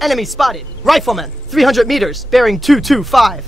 Enemy spotted. Rifleman, 300 meters, bearing 225.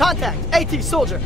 Contact, AT soldier.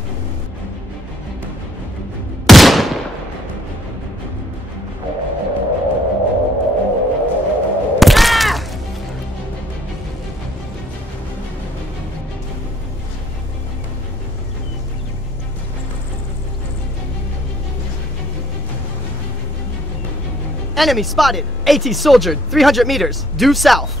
Enemy spotted. AT soldier, 300 meters, due south.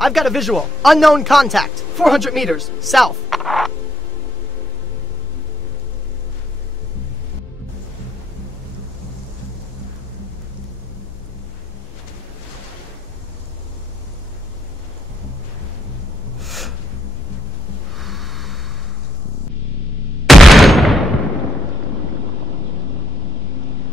I've got a visual. Unknown contact. 400 meters, south.